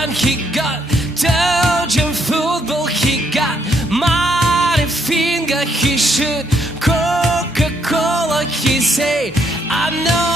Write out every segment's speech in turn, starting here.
gun, he got Belgian football, he got mighty finger, he shoot Coca-Cola, he say, I know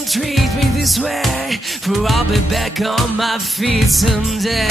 don't treat me this way. For I'll be back on my feet someday.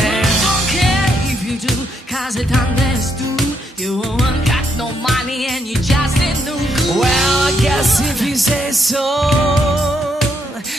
Don't care if you do, cause it understood. You ain't got no money and you just ain't no good. Well, I guess if you say so,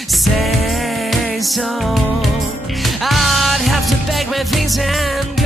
say so. I'd have to pack my things and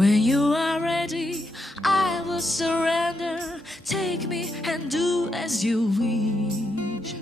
When you are ready, I will surrender. Take me and do as you wish.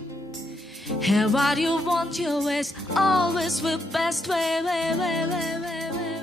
Have what you want, your ways always the best way, way, way, way, way, way,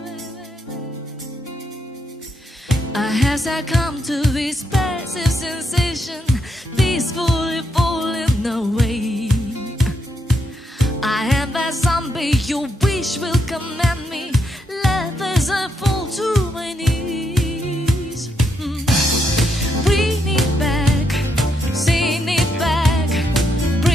way, has I come to this passive sensation, peacefully